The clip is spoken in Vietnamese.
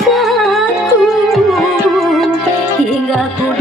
sát cuối buồn hiện gặp một